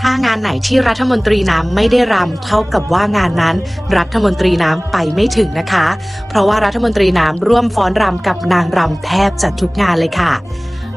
ถ้างานไหนที่รัฐมนตรีน้ำไม่ได้รำเท่ากับว่างานนั้น รัฐมนตรีน้ำไปไม่ถึงนะคะ เพราะว่ารัฐมนตรีน้ำร่วมฟ้อนรำกับนางรำแทบจะทุกงานเลยค่ะ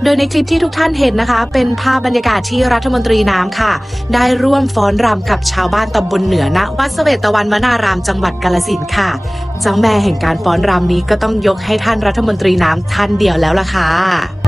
โดยในคลิปที่ทุกท่านเห็นนะคะ เป็นภาพบรรยากาศที่รัฐมนตรีน้ำค่ะ ได้ร่วมฟ้อนรำกับชาวบ้านตำบลเหนือณวัดเสวตวันวนารามจังหวัดกาลสินค่ะเจ้าแม่แห่งการฟ้อนรำนี้ก็ต้องยกให้ท่านรัฐมนตรีน้ำท่านเดียวแล้วล่ะค่ะ